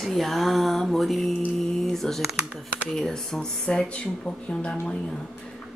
dia, amores! Hoje é quinta-feira, são sete e um pouquinho da manhã.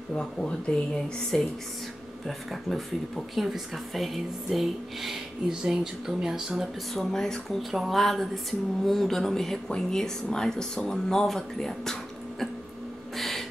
Eu acordei às seis pra ficar com meu filho um pouquinho, fiz café, rezei. E, gente, eu tô me achando a pessoa mais controlada desse mundo. Eu não me reconheço mais, eu sou uma nova criatura.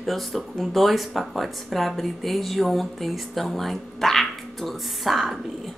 Eu estou com dois pacotes para abrir desde ontem, estão lá intactos, sabe?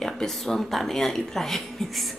E a pessoa não tá nem aí pra eles.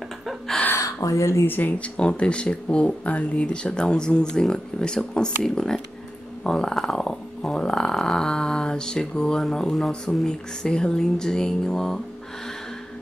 Olha ali, gente. Ontem chegou ali. Deixa eu dar um zoomzinho aqui, ver se eu consigo, né? Olá, ó. Olá. Chegou o nosso mixer lindinho, ó.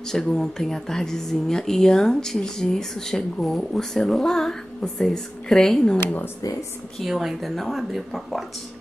Chegou ontem à tardezinha. E antes disso, chegou o celular. Vocês creem num negócio desse? Que eu ainda não abri o pacote?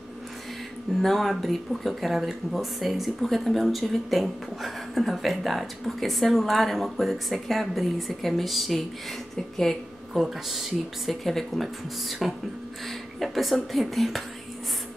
Não abri porque eu quero abrir com vocês e porque também eu não tive tempo, na verdade. Porque celular é uma coisa que você quer abrir, você quer mexer, você quer colocar chip, você quer ver como é que funciona. E a pessoa não tem tempo pra isso.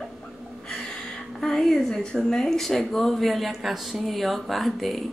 Aí, gente, nem chegou, vi ali a caixinha e ó, guardei.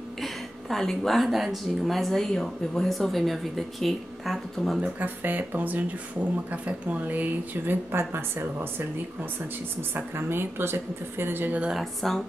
Tá ali guardadinho, mas aí, ó, eu vou resolver minha vida aqui, tá? Tô tomando meu café, pãozinho de forma, café com leite, vendo o Padre Marcelo Rossi ali com o Santíssimo Sacramento. Hoje é quinta-feira, dia de adoração.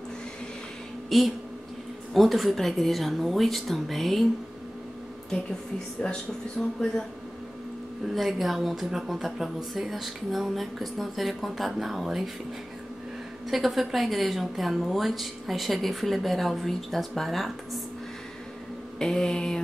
E ontem eu fui pra igreja à noite também. O que é que eu fiz? Eu acho que eu fiz uma coisa legal ontem pra contar pra vocês. Acho que não, né? Porque senão eu teria contado na hora, enfim. Sei que eu fui pra igreja ontem à noite, aí cheguei e fui liberar o vídeo das baratas. É...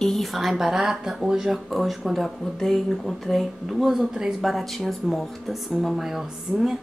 E falar em barata, hoje, hoje quando eu acordei, encontrei duas ou três baratinhas mortas, uma maiorzinha,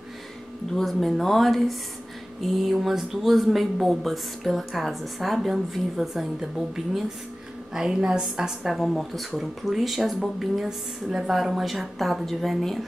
duas menores e umas duas meio bobas pela casa, sabe? Vivas ainda, bobinhas. Aí nas, as que estavam mortas foram pro lixo e as bobinhas levaram uma jatada de veneno,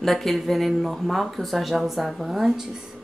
daquele veneno normal que eu já usava antes.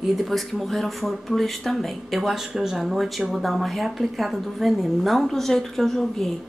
E depois que morreram foram pro lixo também. Eu acho que hoje à noite eu vou dar uma reaplicada do veneno. Não do jeito que eu joguei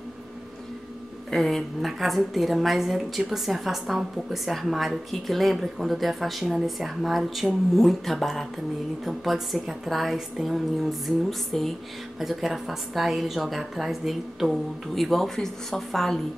é, na casa inteira, mas é tipo assim, afastar um pouco esse armário aqui. Que lembra que quando eu dei a faxina nesse armário tinha muita barata nele. Então pode ser que atrás tenha um ninhozinho, não sei. Mas eu quero afastar ele, jogar atrás dele todo. Igual eu fiz do sofá ali.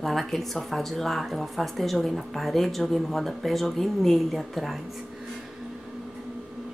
Lá naquele sofá de lá, eu afastei, joguei na parede, joguei no rodapé, joguei nele atrás.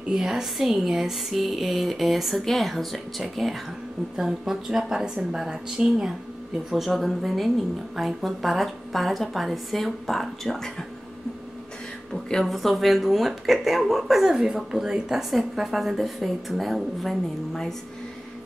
E é assim, é, esse, é, é essa guerra, gente, é guerra. Então, enquanto estiver aparecendo baratinha, eu vou jogando veneninho. Aí, enquanto parar de, parar de aparecer, eu paro de jogar. Porque eu tô vendo um, é porque tem alguma coisa viva por aí, tá certo que vai fazendo efeito, né, o veneno. Mas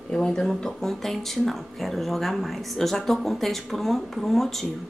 eu ainda não tô contente, não. Quero jogar mais. Eu já tô contente por, uma, por um motivo.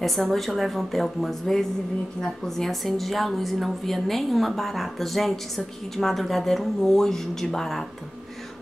Essa noite eu levantei algumas vezes e vim aqui na cozinha, acendi a luz e não via nenhuma barata. Gente, isso aqui de madrugada era um nojo de barata.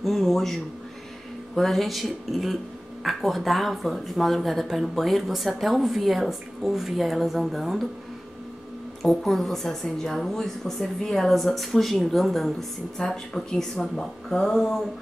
Um nojo. Quando a gente acordava de madrugada para ir no banheiro, você até ouvia elas, ouvia elas andando. Ou quando você acendia a luz, você via elas fugindo, andando assim, sabe? Tipo aqui em cima do balcão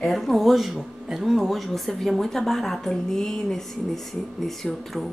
era um nojo, era um nojo. Você via muita barata ali nesse, nesse, nesse outro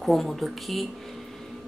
cômodo aqui.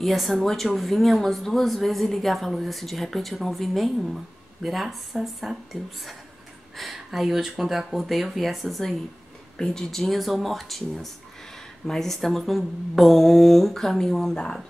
E essa noite eu vinha umas duas vezes e ligava a luz assim, de repente eu não vi nenhuma. Graças a Deus. Aí hoje quando eu acordei eu vi essas aí, perdidinhas ou mortinhas. Mas estamos num bom caminho andado.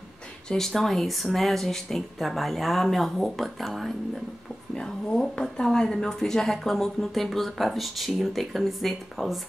Gente, então é isso, né? A gente tem que trabalhar. Minha roupa tá lá ainda, meu povo. Minha roupa tá lá ainda. Meu filho já reclamou que não tem blusa pra vestir, não tem camiseta pra usar.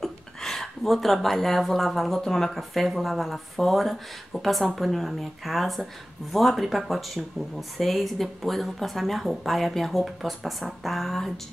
vou trabalhar, vou lavar, vou tomar meu café, vou lavar lá fora, vou passar um paninho na minha casa, vou abrir pacotinho com vocês e depois eu vou passar minha roupa. Aí a minha roupa eu posso passar tarde.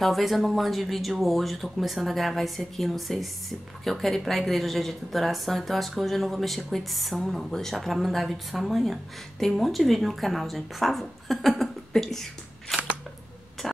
Talvez eu não mande vídeo hoje, eu tô começando a gravar esse aqui, não sei se... Porque eu quero ir pra igreja hoje é dia de adoração, então acho que hoje eu não vou mexer com edição, não. Vou deixar pra mandar vídeo só amanhã. Tem um monte de vídeo no canal, gente, por favor. Beijo. Tchau.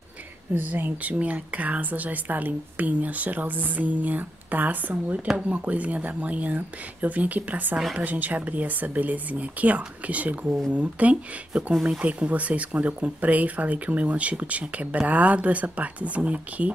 Gente, minha casa já está limpinha, cheirosinha tá? São oito e alguma coisinha da manhã. Eu vim aqui pra sala pra gente abrir essa belezinha aqui, ó, que chegou ontem. Eu comentei com vocês quando eu comprei, falei que o meu antigo tinha quebrado essa partezinha aqui,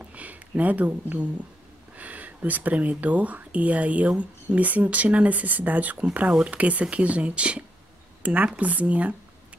né, do, do, do espremedor. E aí eu me senti na necessidade de comprar outro, porque esse aqui, gente, na cozinha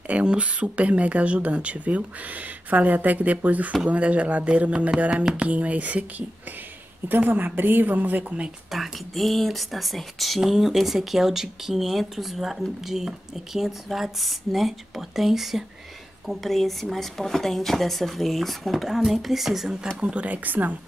é um super mega ajudante, viu? Falei até que depois do fogão e da geladeira, o meu melhor amiguinho é esse aqui. Então, vamos abrir, vamos ver como é que tá aqui dentro, se tá certinho. Esse aqui é o de 500, de, é 500 watts, né, de potência. Comprei esse mais potente dessa vez. Comprei, ah, nem precisa, não tá com durex, não.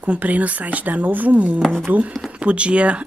Comprei no site da Novo Mundo. Podia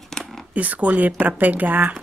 escolher pra pegar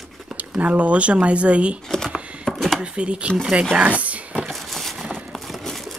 na loja, mas aí eu preferi que entregasse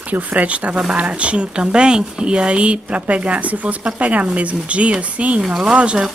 que o frete estava baratinho também. E aí, para pegar, se fosse para pegar no mesmo dia, assim, na loja, eu,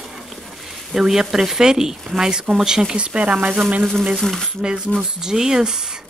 eu ia preferir. Mas como eu tinha que esperar mais ou menos os mesmos, mesmos dias,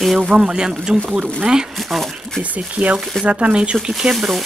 eu vamos olhando de um por um, né? Ó, esse aqui é o, exatamente o que quebrou.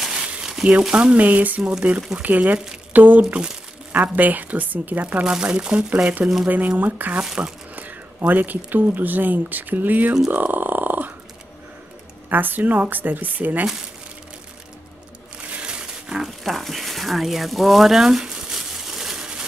E eu amei esse modelo porque ele é todo aberto, assim, que dá pra lavar ele completo, ele não vem nenhuma capa. Olha que tudo, gente, que lindo! Aço inox deve ser, né? Ah, tá. Aí agora...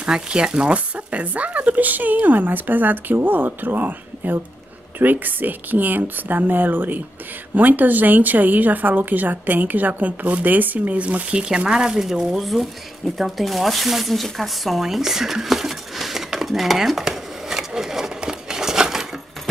Aqui é... Nossa, pesado bichinho. É mais pesado que o outro, ó. É o Trixer 500 da Mallory. Muita gente aí já falou que já tem, que já comprou desse mesmo aqui, que é maravilhoso. Então, tem ótimas indicações, né?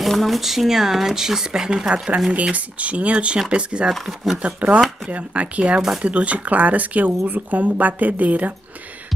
Eu não tinha antes perguntado para ninguém se tinha, eu tinha pesquisado por conta própria. Aqui é o batedor de claras que eu uso como batedeira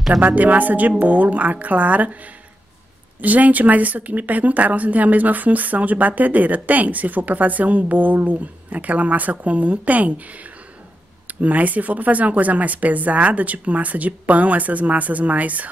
para bater massa de bolo, a clara. Gente, mas isso aqui me perguntaram se tem a mesma função de batedeira. Tem, se for para fazer um bolo, aquela massa comum, tem. Mas se for para fazer uma coisa mais pesada, tipo massa de pão, essas massas mais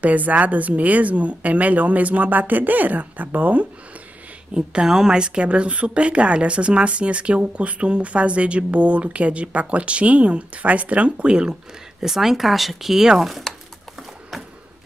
pesadas mesmo, é melhor mesmo uma batedeira, tá bom? Então, mas quebra um super galho. Essas massinhas que eu costumo fazer de bolo, que é de pacotinho, faz tranquilo. Você só encaixa aqui, ó.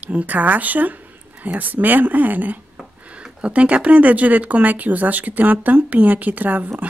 Encaixa. É assim mesmo? É, né? Só tem que aprender direito como é que usa. Acho que tem uma tampinha aqui travando.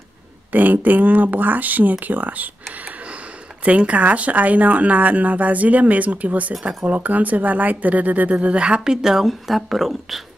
tem, tem uma borrachinha aqui, eu acho. Você encaixa, aí na, na, na vasilha mesmo que você tá colocando, você vai lá e... Rapidão, tá pronto.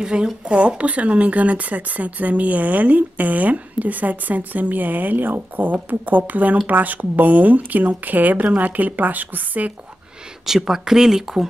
Aqui vem o copo, se eu não me engano é de 700 ml, é, de 700 ml, ó, o copo. O copo vem num plástico bom, que não quebra, não é aquele plástico seco, tipo acrílico.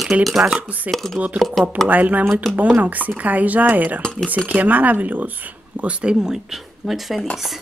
Aquele plástico seco do outro copo lá, ele não é muito bom não, que se cair já era. Esse aqui é maravilhoso, gostei muito, muito feliz.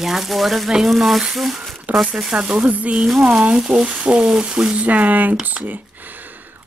E agora vem o nosso processadorzinho onco fofo, gente.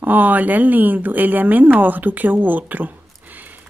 Olha, é lindo. Ele é menor do que o outro.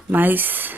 Mas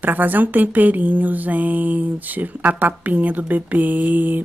para fazer um temperinho, gente, a papinha do bebê,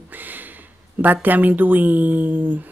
bater amendoim,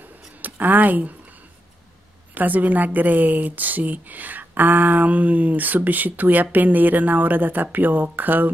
ai, fazer vinagrete, um, substituir a peneira na hora da tapioca.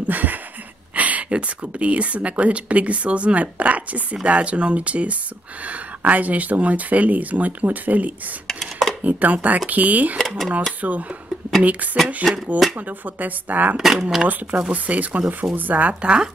Eu descobri isso, não é coisa de preguiçoso, não é praticidade o nome disso. Ai, gente, tô muito feliz, muito, muito feliz. Então, tá aqui o nosso mixer, chegou. Quando eu for testar, eu mostro pra vocês quando eu for usar, tá?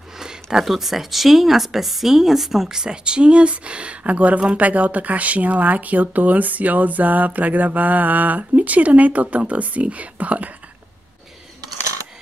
Tá tudo certinho, as pecinhas estão aqui certinhas. Agora, vamos pegar outra caixinha lá que eu tô ansiosa pra gravar. Mentira, nem tô tanto assim. Bora.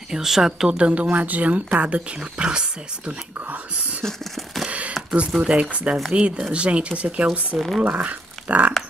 Eu já tô dando uma adiantada aqui no processo do negócio. Dos durex da vida. Gente, esse aqui é o celular, tá? Tá?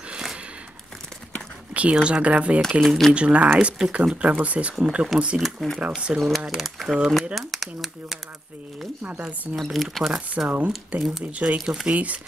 Que eu já gravei aquele vídeo lá explicando pra vocês como que eu consegui comprar o celular e a câmera. Quem não viu vai lá ver. Nadazinha abrindo o coração. Tem um vídeo aí que eu fiz.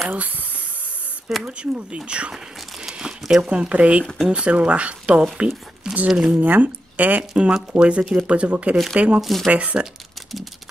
É o penúltimo vídeo. Eu comprei um celular top de linha. É uma coisa que depois eu vou querer ter uma conversa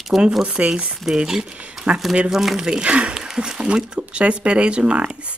com vocês dele. Mas primeiro vamos ver. Muito, já esperei demais.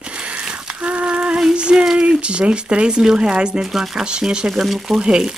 Ai, gente, gente, 3 mil reais dentro de uma caixinha chegando no correio.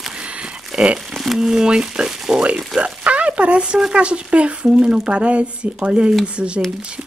É muita coisa. Ai, parece uma caixa de perfume, não parece? Olha isso, gente.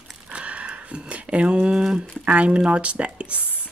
É um I'm Not 10.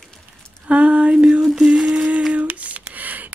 Ai, meu Deus.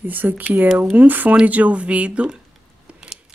Isso aqui é um fone de ouvido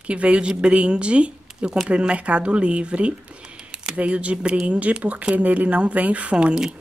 que veio de brinde. Eu comprei no Mercado Livre. Veio de brinde porque nele não vem fone.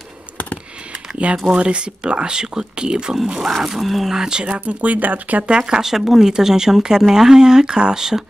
E agora esse plástico aqui, vamos lá, vamos lá, tirar com cuidado, porque até a caixa é bonita, gente, eu não quero nem arranhar a caixa.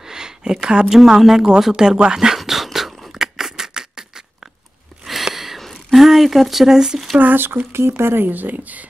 É caro demais o negócio, eu quero guardar tudo. Ai, eu quero tirar esse plástico aqui, peraí, gente.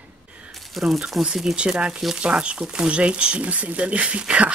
Pronto, consegui tirar aqui o plástico com jeitinho, sem danificar.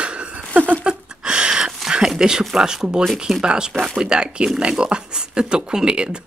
Ai, deixa o plástico bolha aqui embaixo pra cuidar aqui do negócio. Eu tô com medo.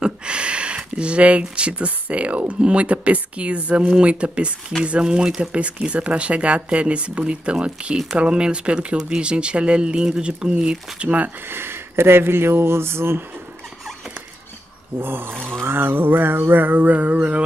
Gente do céu, muita pesquisa, muita pesquisa, muita pesquisa para chegar até nesse bonitão aqui. Pelo menos pelo que eu vi, gente, ele é lindo de bonito, de maravilhoso.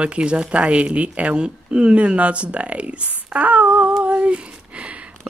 Aqui já tá ele, é um Minute 10. Ai!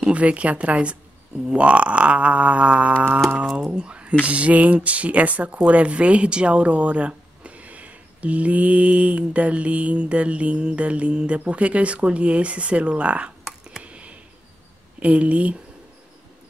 Vamos ver aqui atrás. Uau! Gente, essa cor é verde aurora. Linda, linda, linda, linda. Por que, que eu escolhi esse celular? Ele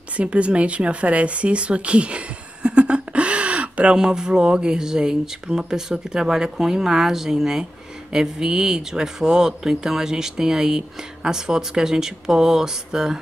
simplesmente me oferece isso aqui. para uma vlogger, gente, para uma pessoa que trabalha com imagem, né? É vídeo, é foto, então a gente tem aí as fotos que a gente posta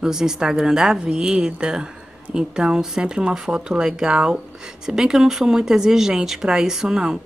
nos Instagram da vida. Então, sempre uma foto legal. Se bem que eu não sou muito exigente para isso não.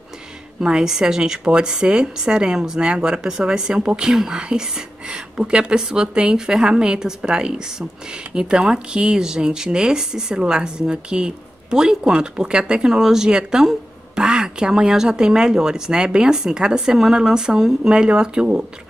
Mas se a gente pode ser, seremos, né? Agora a pessoa vai ser um pouquinho mais, porque a pessoa tem ferramentas para isso. Então aqui, gente, nesse celularzinho aqui, por enquanto, porque a tecnologia é tão pá, que amanhã já tem melhores, né? É bem assim, cada semana lança um melhor que o outro.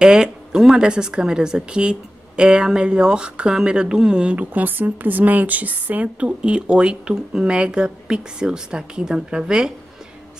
É uma dessas câmeras aqui é a melhor câmera do mundo com simplesmente 108 megapixels, tá aqui dando para ver?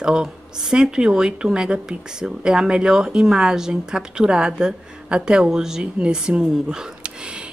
ó, 108 megapixels. É a melhor imagem capturada até hoje nesse mundo.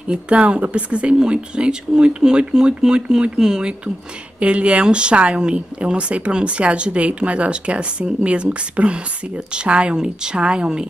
Então, eu pesquisei muito, gente, muito, muito, muito, muito, muito, muito. Ele é um Xiaomi, eu não sei pronunciar direito, mas acho que é assim mesmo que se pronuncia, Xiaomi, Xiaomi.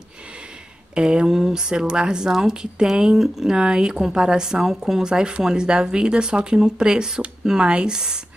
É um celularzão que tem aí comparação com os iPhones da vida, só que num preço mais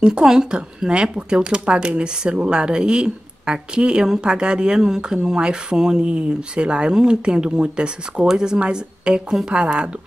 em conta, né? Porque o que eu paguei nesse celular aí, aqui, eu não pagaria nunca num iPhone, sei lá, eu não entendo muito dessas coisas, mas é comparado.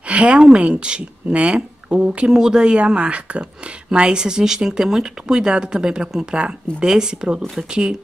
Realmente, né? O que muda aí é a marca. Mas a gente tem que ter muito cuidado também para comprar desse produto aqui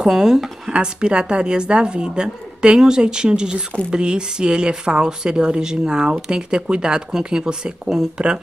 com as piratarias da vida. Tem um jeitinho de descobrir se ele é falso, se ele é original. Tem que ter cuidado com quem você compra.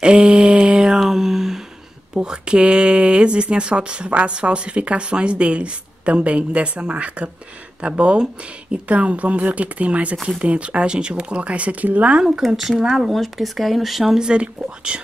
É, porque existem as, as falsificações deles também, dessa marca, tá bom? Então, vamos ver o que, que tem mais aqui dentro. Ah, gente, eu vou colocar isso aqui lá no cantinho, lá longe, porque isso cair no chão, misericórdia.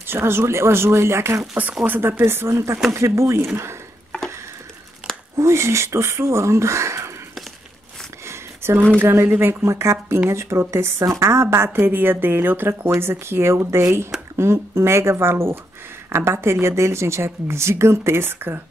Deixa eu ajoelhar que as costas da pessoa não tá contribuindo. Ui, gente, tô suando. Se eu não me engano, ele vem com uma capinha de proteção. A bateria dele, outra coisa que eu dei um mega valor. A bateria dele, gente, é gigantesca.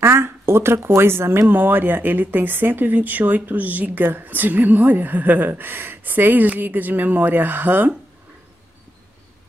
Ah, outra coisa, memória. Ele tem 128 GB de memória. 6 GB de memória RAM.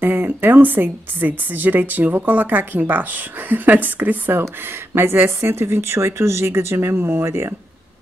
É, eu não sei dizer direitinho, vou colocar aqui embaixo na descrição. Mas é 128 GB de memória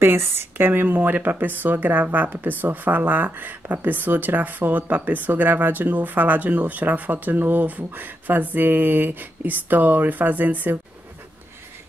pense que é memória para a pessoa gravar, para a pessoa falar, para a pessoa tirar foto, para a pessoa gravar de novo, falar de novo, tirar foto de novo, fazer story, fazendo seu.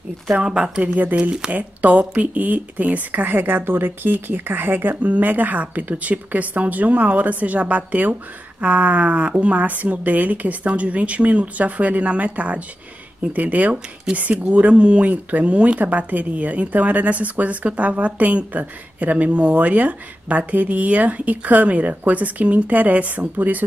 Então a bateria dele é top e tem esse carregador aqui que carrega mega rápido, tipo questão de uma hora você já bateu a, o máximo dele, questão de 20 minutos já foi ali na metade entendeu? E segura muito, é muita bateria. Então, era nessas coisas que eu tava atenta. Era memória, bateria e câmera, coisas que me interessam. Por isso, eu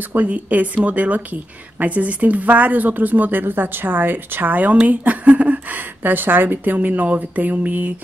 escolhi esse modelo aqui. Mas existem vários outros modelos da Xiaomi. da Xiaomi tem o Mi 9, tem o Mi...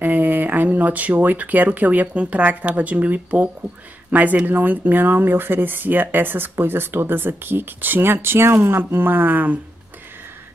É, a Mi Note 8, que era o que eu ia comprar, que tava de mil e pouco, mas ele não, não me oferecia essas coisas todas aqui, que tinha, tinha uma, uma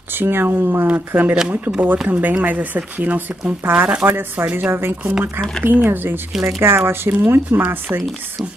tinha uma câmera muito boa também, mas essa aqui não se compara. Olha só, ele já vem com uma capinha, gente, que legal. Achei muito massa isso.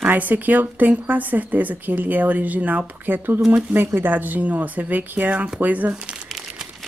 Ah, esse aqui eu tenho quase certeza que ele é original, porque é tudo muito bem cuidadinho, ó. Você vê que é uma coisa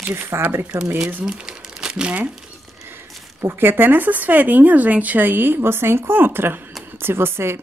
de fábrica mesmo, né? Porque até nessas feirinhas, gente, aí, você encontra. Se você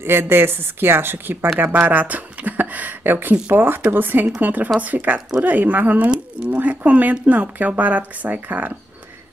é dessas que acha que pagar barato é o que importa, você encontra falsificado por aí. Mas eu não, não recomendo não, porque é o barato que sai caro,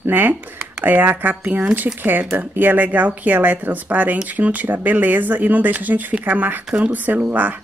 né? É a capinha anti-queda. E é legal que ela é transparente, que não tira beleza e não deixa a gente ficar marcando o celular,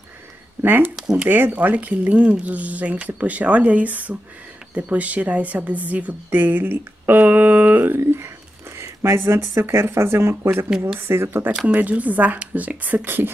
né? Com o dedo. Olha que lindo, gente. Depois, olha isso. Depois tirar esse adesivo dele. Ai... Mas antes eu quero fazer uma coisa com vocês. Eu tô até com medo de usar, gente, isso aqui.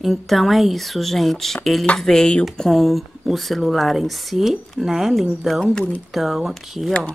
Então, é isso, gente. Ele veio com o celular em si, né? Lindão, bonitão aqui, ó.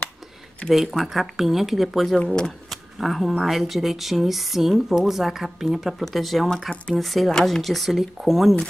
Veio com a capinha, que depois eu vou arrumar ele direitinho. E sim, vou usar a capinha pra proteger. Uma capinha, sei lá, gente, de silicone.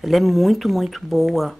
Ela é muito, muito boa.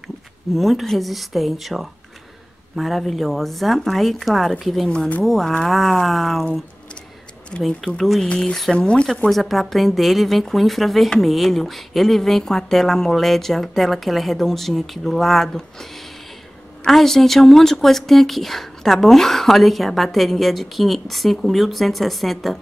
Muito resistente, ó. Maravilhosa. Aí, claro que vem manual Vem tudo isso, é muita coisa para aprender. Ele vem com infravermelho, ele vem com a tela AMOLED, a tela que ela é redondinha aqui do lado. Ai, gente, é um monte de coisa que tem aqui, tá bom? Olha aqui, a bateria é de 5.260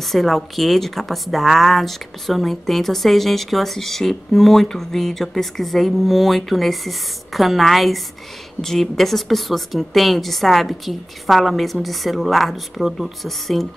sei lá o que, de capacidade, que a pessoa não entende. Eu sei, gente, que eu assisti muito vídeo, eu pesquisei muito nesses canais de dessas pessoas que entendem, sabe? Que, que fala mesmo de celular, dos produtos assim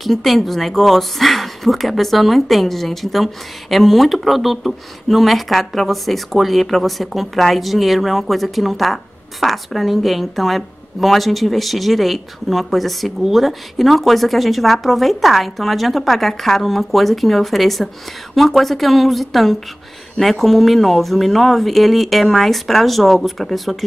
que entende dos negócios, sabe? Porque a pessoa não entende, gente. Então, é muito produto no mercado para você escolher, para você comprar. E dinheiro não é uma coisa que não tá fácil para ninguém. Então, é bom a gente investir direito numa coisa segura e numa coisa que a gente vai aproveitar. Então não adianta pagar caro numa coisa que me ofereça uma coisa que eu não use tanto, né? Como o Mi 9. O Mi 9, ele é mais para jogos, para pessoa que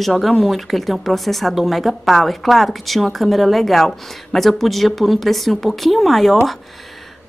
joga muito, porque ele tem um processador Mega Power. Claro que tinha uma câmera legal, mas eu podia por um precinho um pouquinho maior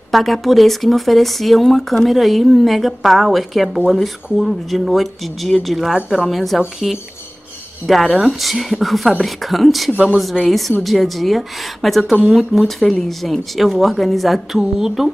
pagar por esse que me oferecia uma câmera aí Mega Power, que é boa no escuro, de noite, de dia, de lado, pelo menos é o que garante o fabricante, vamos ver isso no dia a dia, mas eu tô muito, muito feliz, gente. Eu vou organizar tudo.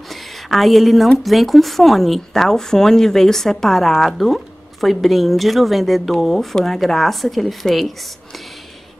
Aí ele não vem com fone, tá? O fone veio separado, foi brinde do vendedor, foi uma graça que ele fez.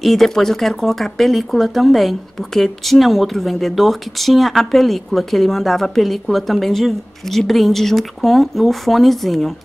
E depois eu quero colocar película também, porque tinha um outro vendedor que tinha a película, que ele mandava a película também de, de brinde junto com o fonezinho.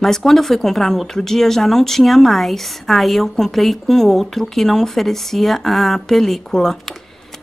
Mas quando eu fui comprar no outro dia, já não tinha mais. Aí eu comprei com outro que não oferecia a película.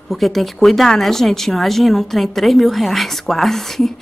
Porque tem que cuidar, né, gente? Imagina um trem 3 mil reais quase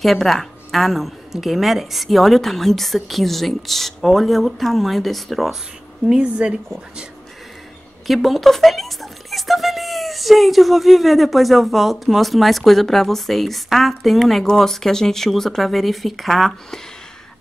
quebrar. Ah, não. Ninguém merece. E olha o tamanho disso aqui, gente. Olha o tamanho desse troço. Misericórdia. Que bom, tô feliz, tô feliz, tô feliz. Gente, eu vou viver, depois eu volto, mostro mais coisa pra vocês. Ah, tem um negócio que a gente usa pra verificar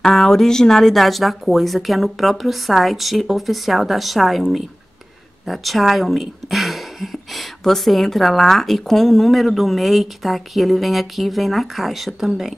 a originalidade da coisa, que é no próprio site oficial da Xiaomi. Da Xiaomi. Você entra lá e com o número do MEI que tá aqui, ele vem aqui e vem na caixa também.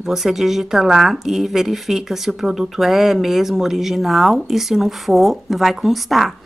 Você digita lá e verifica se o produto é mesmo original e se não for, vai constar.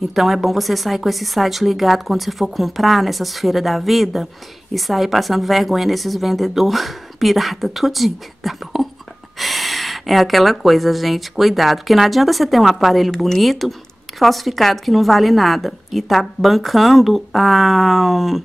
Então é bom você sair com esse site ligado quando você for comprar nessas feiras da vida e sair passando vergonha nesses vendedor pirata tudinho, tá bom? É aquela coisa, gente, cuidado. Porque não adianta você ter um aparelho bonito, falsificado, que não vale nada. E tá bancando a,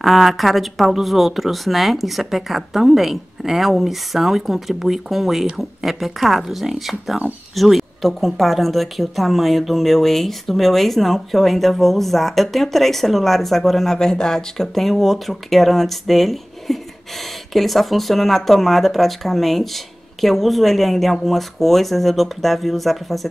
a cara de pau dos outros, né? Isso é pecado também, né? Omissão e contribuir com o erro é pecado, gente. Então, juízo. Tô comparando aqui o tamanho do meu ex. Do meu ex não, porque eu ainda vou usar. Eu tenho três celulares agora, na verdade, que eu tenho outro que era antes dele. que ele só funciona na tomada praticamente que eu uso ele ainda em algumas coisas, eu dou pro Davi usar pra fazer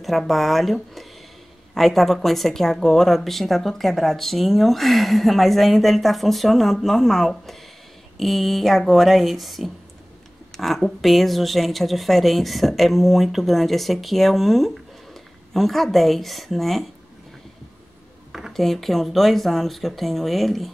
trabalho. Aí tava com esse aqui agora, o bichinho tá todo quebradinho, mas ainda ele tá funcionando normal. E agora esse. Ah, o peso, gente, a diferença é muito grande. Esse aqui é um, é um K10, né? Tem o que, uns dois anos que eu tenho ele.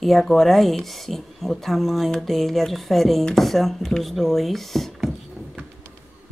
E agora esse, o tamanho dele, a diferença dos dois.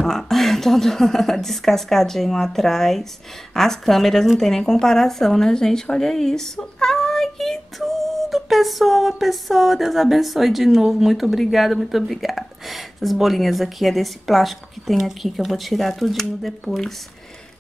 Ó, todo descascadinho atrás. As câmeras não tem nem comparação, né, gente? Olha isso. Ai, que tudo! Pessoa, pessoa, Deus abençoe de novo. Muito obrigada, muito obrigada. Essas bolinhas aqui é desse plástico que tem aqui, que eu vou tirar tudinho depois.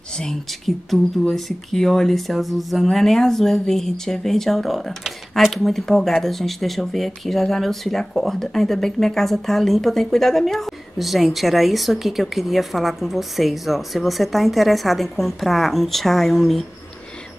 Gente, que tudo esse aqui, olha esse azulzão. Não é nem azul, é verde, é verde aurora. Ai, tô muito empolgada, gente. Deixa eu ver aqui. Já já meus filhos acordam. Ainda bem que minha casa tá limpa, eu tenho que cuidar da minha roupa. Gente, era isso aqui que eu queria falar com vocês, ó. Se você tá interessado em comprar um Xiaomi,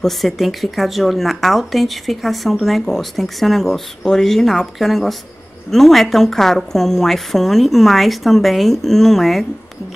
você tem que ficar de olho na autentificação do negócio. Tem que ser um negócio original, porque o negócio não é tão caro como um iPhone, mas também não é...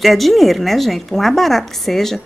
É dinheiro, né, gente? Por mais barato que seja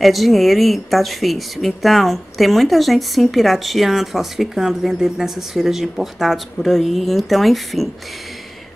é dinheiro e tá difícil. Então, tem muita gente se pirateando, falsificando, vendendo nessas feiras de importados por aí. Então, enfim.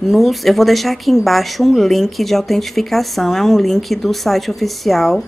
Nos, eu vou deixar aqui embaixo um link de autentificação. É um link do site oficial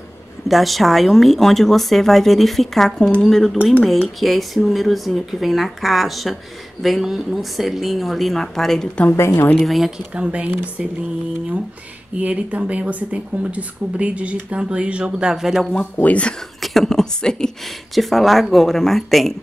da Xiaomi, onde você vai verificar com o número do e-mail, que é esse númerozinho que vem na caixa, vem num, num selinho ali no aparelho também, ó. Ele vem aqui também no selinho. E ele também você tem como descobrir digitando aí jogo da velha alguma coisa que eu não sei te falar agora, mas tem.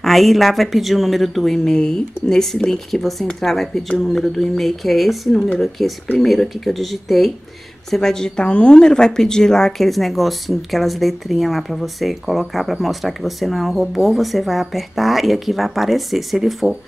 Aí lá vai pedir o número do e-mail. Nesse link que você entrar vai pedir o número do e-mail, que é esse número aqui, esse primeiro aqui que eu digitei. Você vai digitar o um número, vai pedir lá aqueles negocinhos, aquelas letrinhas lá para você colocar para mostrar que você não é um robô, você vai apertar e aqui vai aparecer. Se ele for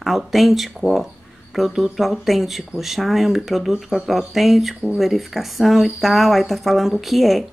autêntico, ó, produto autêntico, Xiaomi, produto autêntico, verificação e tal, aí tá falando o que é,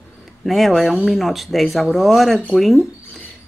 né? É um Mi Note 10 Aurora Green,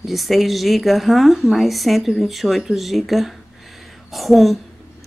de 6 GB RAM, mais 128 GB ROM,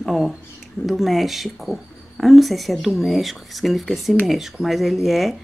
ó, do México. Eu não sei se é do México, que significa esse México, mas ele é...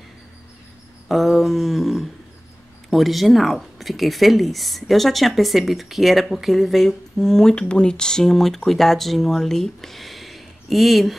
Um, original. Fiquei feliz. Eu já tinha percebido que era porque ele veio muito bonitinho, muito cuidadinho ali. E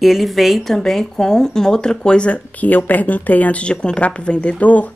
ele veio também com uma outra coisa que eu perguntei antes de comprar para o vendedor,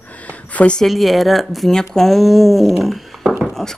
foi se ele era vinha com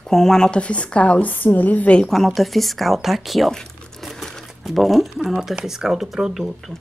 com a nota fiscal. E sim, ele veio com a nota fiscal, tá aqui, ó. Tá bom? A nota fiscal do produto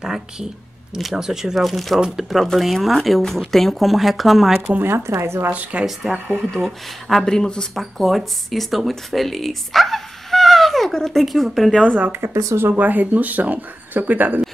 tá aqui. Então, se eu tiver algum pro problema, eu tenho como reclamar e como ir atrás. Eu acho que a Esther acordou, abrimos os pacotes e estou muito feliz. Ah, agora tem que aprender a usar, o que a pessoa jogou a rede no chão. Deixa eu cuidar da minha...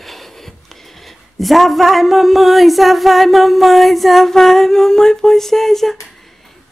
Já vai, mamãe, já vai, mamãe, já vai, mamãe,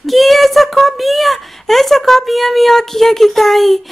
Que é essa cobinha? Essa cobinha minhoquinha que tá aí.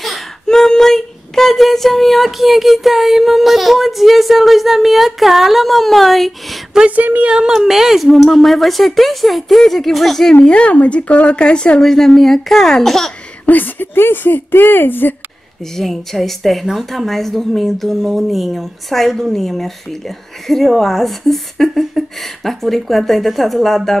Mamãe, Cadê essa minhoquinha que tá aí, mamãe? Bom dia, essa luz na minha cara, mamãe. Você me ama mesmo, mamãe? Você tem certeza que você me ama de colocar essa luz na minha cara? Você tem certeza? Gente, a Esther não tá mais dormindo no ninho. Saiu do ninho, minha filha. Criou asas. Mas por enquanto ainda tá do lado da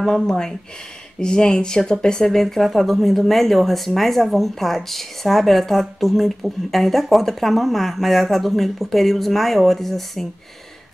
mamãe. Gente, eu tô percebendo que ela tá dormindo melhor, assim, mais à vontade, sabe? Ela tá dormindo por. Ainda acorda pra mamar, mas ela tá dormindo por períodos maiores, assim.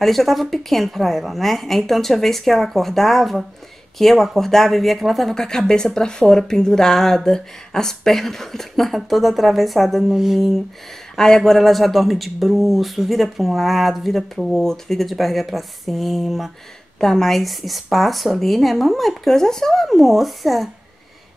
Ali já tava pequeno pra ela, né? Então tinha vez que ela acordava, que eu acordava e via que ela tava com a cabeça para fora, pendurada, as pernas outro lado, toda atravessada no ninho. Aí agora ela já dorme de bruço, vira para um lado, vira para o outro, vira de barriga para cima, Tá mais espaço ali, né, mamãe? Porque eu já sou uma moça.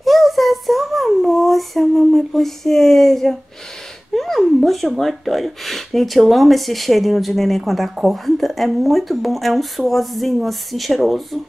Eu já sou uma moça, mamãe bocheja. Uma moça gostosa. Gente, eu amo esse cheirinho de neném quando acorda. É muito bom. É um suorzinho assim, cheiroso.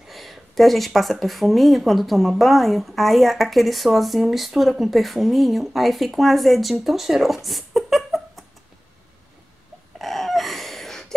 Até a gente passa perfuminho quando toma banho. Aí aquele suorzinho mistura com perfuminho. Aí fica um azedinho tão cheiroso.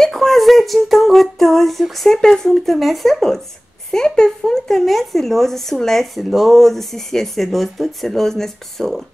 Fica um azedinho tão gostoso. Sem perfume também é seloso. Sem perfume também é seloso. Sulé é seloso, Cici é seloso. Tudo seloso nessa pessoa.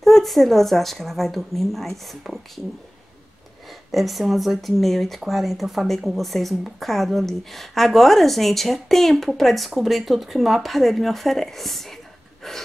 Tudo seloso. Eu acho que ela vai dormir mais um pouquinho. Deve ser umas 8h30, 8h40. Eu falei com vocês um bocado ali. Agora, gente, é tempo para descobrir tudo que o meu aparelho me oferece.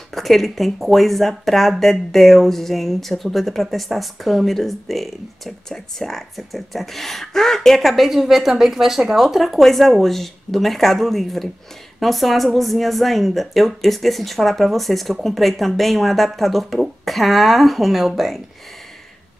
Porque ele tem coisa pra dedéu, gente. Eu tô doida pra testar as câmeras dele. Tchac, tchac, tchac, tchac, tchac, tchac. Ah, e acabei de ver também que vai chegar outra coisa hoje, do Mercado Livre. Não são as luzinhas ainda. Eu, eu esqueci de falar pra vocês que eu comprei também um adaptador pro carro, meu bem.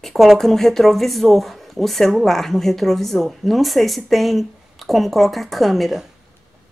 Que coloca no retrovisor, o celular no retrovisor. Não sei se tem como colocar câmera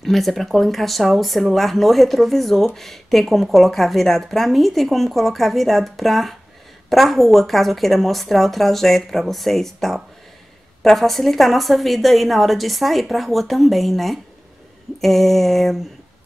mas é para encaixar o celular no retrovisor. Tem como colocar virado para mim, tem como colocar virado para para rua, caso eu queira mostrar o trajeto para vocês e tal. Para facilitar nossa vida aí na hora de sair para rua também, né? é,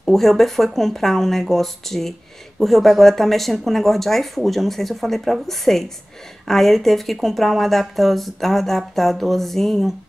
o Helber foi comprar um negócio de. O Helber agora tá mexendo com um negócio de iFood, eu não sei se eu falei pra vocês. Aí ele teve que comprar um adaptador, adaptadorzinho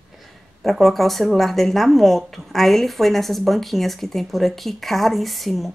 para colocar o celular dele na moto. Aí ele foi nessas banquinhas que tem por aqui, caríssimo.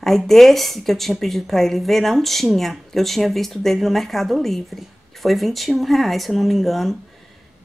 Aí desse que eu tinha pedido para ele ver, não tinha. Eu tinha visto dele no Mercado Livre. Foi 21 reais, se eu não me engano.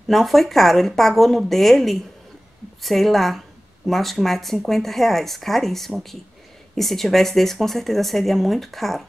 Não foi caro. Ele pagou no dele, sei lá, acho que mais de 50 reais. Caríssimo aqui. E se tivesse desse, com certeza seria muito caro.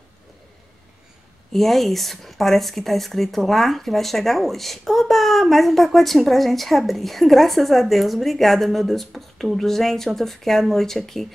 E é isso. Parece que tá escrito lá que vai chegar hoje. Oba! Mais um pacotinho pra gente abrir. Graças a Deus. Obrigada, meu Deus, por tudo. Gente, ontem eu fiquei a noite aqui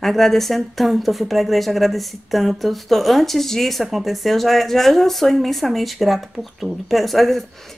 agradecendo tanto. Eu fui pra igreja, agradeci tanto. Eu tô, antes disso acontecer, eu já, já, eu já sou imensamente grata por tudo.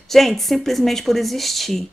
Gente, simplesmente por existir.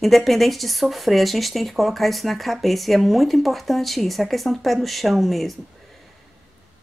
Independente de sofrer, a gente tem que colocar isso na cabeça. E é muito importante isso. É a questão do pé no chão mesmo.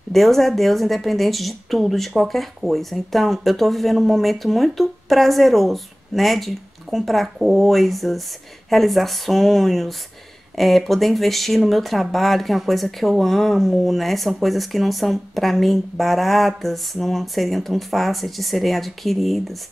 Deus é Deus, independente de tudo, de qualquer coisa. Então, eu tô vivendo um momento muito prazeroso, né? De comprar coisas, realizar sonhos, é, poder investir no meu trabalho, que é uma coisa que eu amo, né? São coisas que não são para mim baratas, não seriam tão fáceis de serem adquiridas.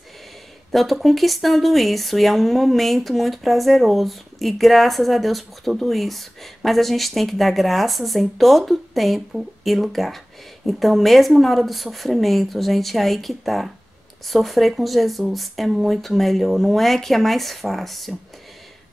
Então, eu tô conquistando isso e é um momento muito prazeroso. E graças a Deus por tudo isso. Mas a gente tem que dar graças em todo tempo e lugar. Então, mesmo na hora do sofrimento, gente, é aí que tá. Sofrer com Jesus é muito melhor. Não é que é mais fácil,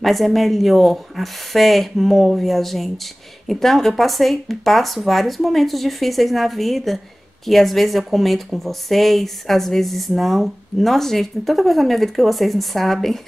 mas é melhor. A fé move a gente. Então, eu passei, passo vários momentos difíceis na vida que às vezes eu comento com vocês, às vezes não. Nossa, gente, tem tanta coisa na minha vida que vocês não sabem,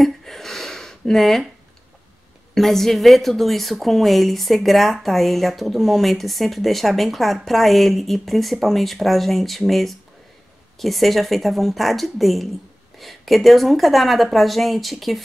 né? Mas viver tudo isso com ele, ser grata a ele a todo momento e sempre deixar bem claro para ele e principalmente para a gente mesmo que seja feita a vontade dele. Porque Deus nunca dá nada pra gente que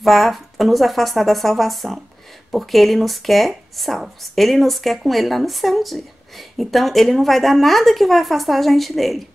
vá nos afastar da salvação, porque ele nos quer salvos. Ele nos quer com ele lá no céu um dia. Então, ele não vai dar nada que vai afastar a gente dele.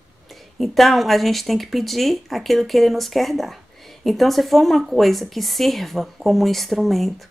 Então, a gente tem que pedir aquilo que ele nos quer dar. Então, se for uma coisa que sirva como instrumento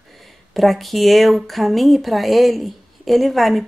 para que eu caminhe para ele, ele vai me,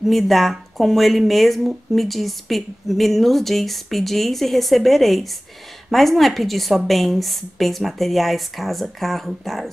me dar, como ele mesmo me diz, me, nos diz: pedis e recebereis. Mas não é pedir só bens, bens materiais, casa, carro, tar,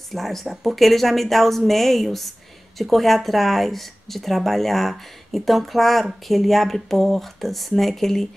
porque ele já me dá os meios de correr atrás, de trabalhar. Então, claro que ele abre portas, né? Que ele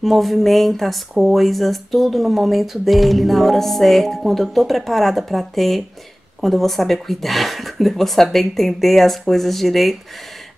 movimenta as coisas, tudo no momento dele, na hora certa, quando eu tô preparada para ter, quando eu vou saber cuidar, quando eu vou saber entender as coisas direito.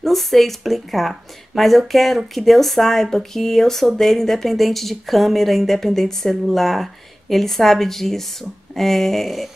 Não sei explicar, mas eu quero que Deus saiba que eu sou dele independente de câmera, independente de celular. Ele sabe disso. É,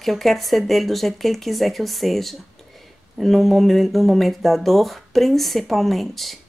que eu quero ser dele do jeito que ele quiser que eu seja no momento, no momento da dor, principalmente.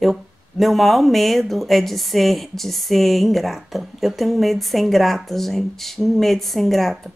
Eu, meu maior medo é de ser, de ser ingrata. Eu tenho medo de ser ingrata, gente. Medo de ser ingrata.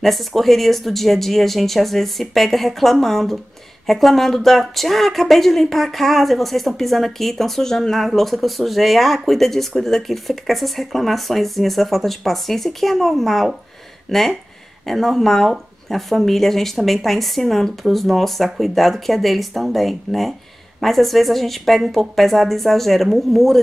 Nessas correrias do dia a dia, a gente às vezes se pega reclamando. Reclamando da, ah, acabei de limpar a casa e vocês estão pisando aqui, estão sujando na louça que eu sujei. Ah, cuida disso, cuida daquilo. Fica com essas reclamações, essa falta de paciência, que é normal, né? É normal a família, a gente também está ensinando para os nossos a cuidar do que é deles também, né? Mas às vezes a gente pega um pouco pesado e exagera, murmura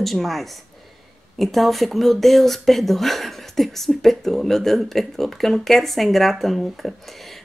demais. Então eu fico, meu Deus, perdoa, meu Deus, me perdoa, meu Deus, me perdoa, porque eu não quero ser ingrata nunca.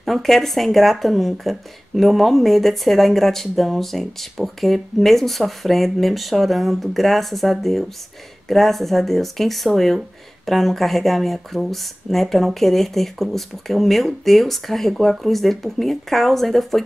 Não quero ser ingrata nunca. O meu maior medo é de ser a ingratidão, gente, porque mesmo sofrendo, mesmo chorando, graças a Deus, graças a Deus, quem sou eu para não carregar a minha cruz, né? Para não querer ter cruz, porque o meu Deus carregou a cruz dele por minha causa, ainda foi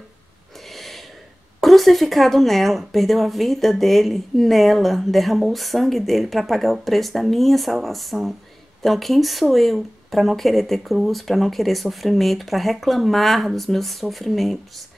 crucificado nela, perdeu a vida dele nela, derramou o sangue dele para pagar o preço da minha salvação. Então, quem sou eu para não querer ter cruz, para não querer sofrimento, para reclamar dos meus sofrimentos?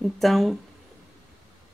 Então,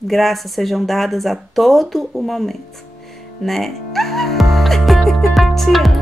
graças sejam dadas a todo o momento, né? Te amo.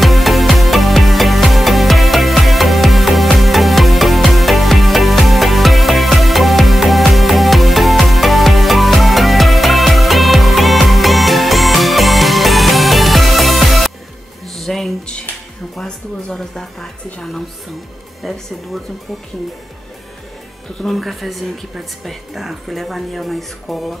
Na escola.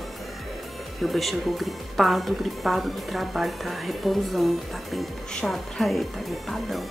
E o bicho chegou gripado, gripado do trabalho. Tá repousando, tá bem puxado pra ele, tá gripadão.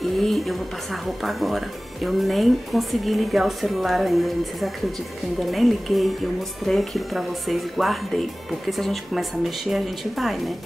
E eu vou passar roupa agora. Eu nem consegui ligar o celular ainda, gente. Vocês acreditam que eu ainda nem liguei? Eu mostrei aquilo pra vocês e guardei. Porque se a gente começa a mexer, a gente vai, né?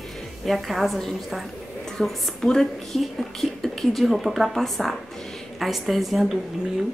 E a casa, a gente tá por aqui, aqui, aqui de roupa pra passar. A Estherzinha dormiu,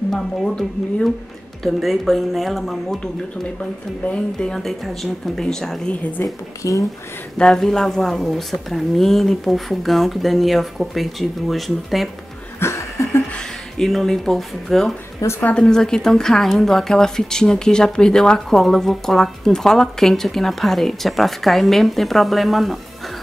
mamou, dormiu. Tomei banho nela, mamou, dormiu, tomei banho também. Dei uma deitadinha também já ali, rezei pouquinho. Davi lavou a louça pra mim, limpou o fogão, que Daniel ficou perdido hoje no tempo. e não limpou o fogão. Meus quadrinhos aqui estão caindo, ó, aquela fitinha aqui já perdeu a cola. Eu vou colar com cola quente aqui na parede. É pra ficar aí mesmo, não tem problema não.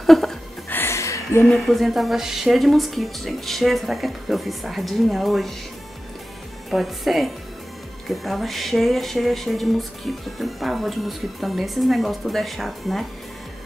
e a minha cozinha tava cheia de mosquitos, gente. Cheia. Será que é porque eu fiz sardinha hoje? Pode ser. Porque tava cheia, cheia, cheia de mosquito. Eu tenho pavor de mosquito também. Esses negócios tudo é chato, né?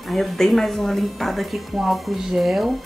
Aí eu dei mais uma limpada aqui com álcool gel.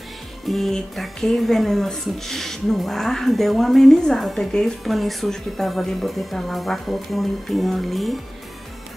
E taquei veneno assim no ar, deu uma amenizada. Peguei os paninhos sujos que tava ali, botei pra lavar, coloquei um limpinho ali.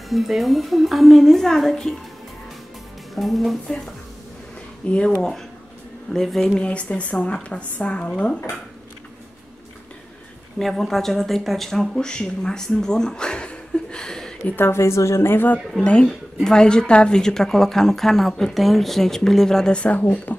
Deu uma amenizada aqui. Então vamos observar. E eu, ó, levei minha extensão lá pra sala. Minha vontade era deitar e tirar um cochilo, mas não vou não. e talvez hoje eu nem vá, nem vá editar vídeo pra colocar no canal, porque eu tenho, gente, me livrar dessa roupa.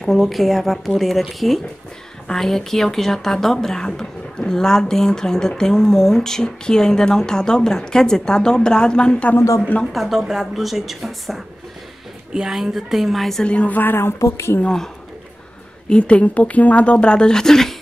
Coloquei a vaporeira aqui. Aí aqui é o que já tá dobrado. Lá dentro ainda tem um monte que ainda não tá dobrado. Quer dizer, tá dobrado, mas não tá, no do... não tá dobrado do jeito de passar. E ainda tem mais ali no varal um pouquinho, ó. E tem um pouquinho lá dobrada já também.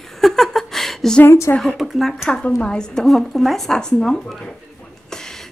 Gente, é roupa que não acaba mais. Então vamos começar, senão...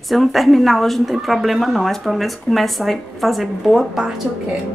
Se eu não terminar hoje não tem problema não. Mas pelo menos começar e fazer boa parte eu quero.